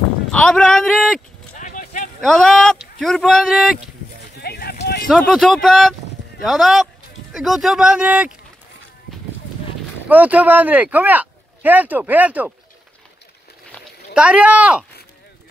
Ja, bra, Henrik! Ja da! Kjør på, Henrik! Snart på toppen! Ja da! Godt jobb Henrik! Godt jobb Henrik! Kom igjen! Helt opp, helt opp! Der, ja!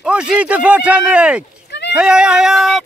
Og skyte fort Henrik! Heia, heia, heia!